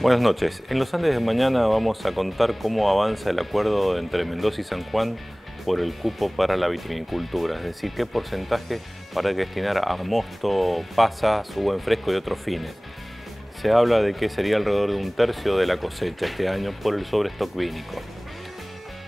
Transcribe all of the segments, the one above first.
Buenas noches. En los Andes de mañana vamos a contar cómo avanza el acuerdo entre Mendoza y San Juan por el cupo para la vitivinicultura, es decir, qué porcentaje para destinar a mosto, pasas, buen fresco y otros fines. Se habla de que sería alrededor de un tercio de la cosecha este año por el sobrestock vínico.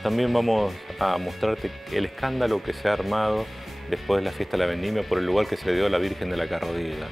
También vamos a mostrarte el escándalo que se ha armado después de la fiesta de la vendimia por el lugar que se le dio a la Virgen de la Carrodilla.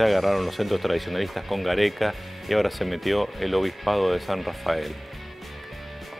Se agarraron los centros tradicionalistas con Gareca y ahora se metió el obispado de San Rafael.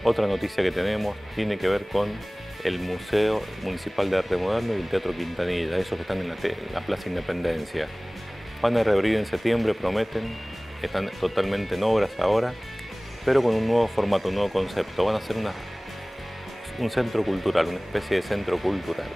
Otra noticia que tenemos tiene que ver con el Museo Municipal de Arte Moderno y el Teatro Quintanilla, esos que están en la, Plaza Independencia. Van a reabrir en septiembre, prometen, están totalmente en obras ahora, pero con un nuevo formato, un nuevo concepto. Van a ser un centro cultural, una especie de centro cultural.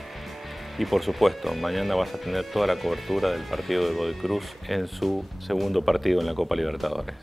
Y por supuesto, mañana vas a tener toda la cobertura del partido de Godoy Cruz en su segundo partido en la Copa Libertadores.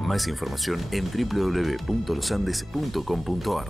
Más información en www.losandes.com.ar.